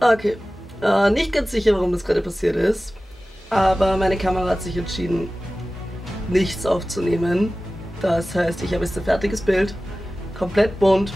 Okay. Äh, nicht ganz sicher, warum das gerade passiert ist. Aber meine Kamera hat sich entschieden, nichts aufzunehmen. Das heißt, ich habe jetzt ein fertiges Bild, komplett bunt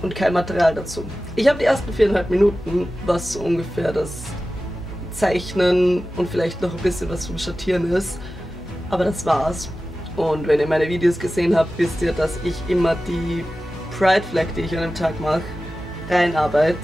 und kein Material dazu. Ich habe die ersten viereinhalb Minuten, was so ungefähr das Zeichnen und vielleicht noch ein bisschen was vom Schattieren ist. Aber das war's. Und wenn ihr meine Videos gesehen habt, wisst ihr, dass ich immer die Pride Flag, die ich an dem Tag mache, reinarbeite.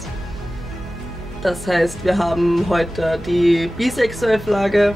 Das heißt, wir haben heute die bisexuelle Flagge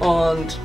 und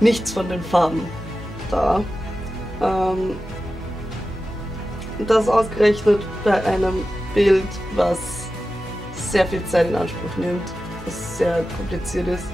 nichts von den Farben da. Ähm, das ausgerechnet bei einem Bild, was sehr viel Zeit in Anspruch nimmt, was sehr kompliziert ist.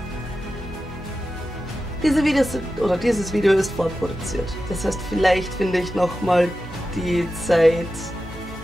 Diese Videos sind, oder dieses Video ist vorproduziert. Das heißt, vielleicht finde ich nochmal die Zeit,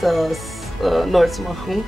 das äh, neu zu machen.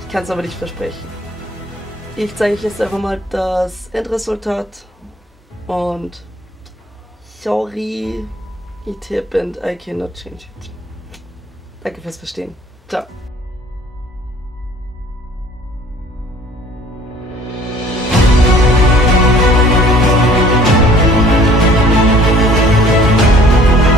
Ich kann es aber nicht versprechen. Ich zeige euch jetzt einfach mal das Endresultat und sorry, it happened, I cannot change it. Danke fürs Verstehen. Ciao.